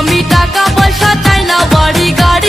আমি টাকা পয়সা চাই না বাড়ি গাড়ি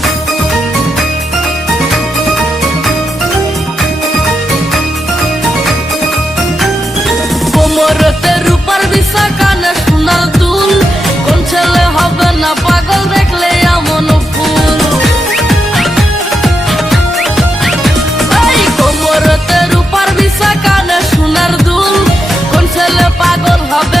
I'll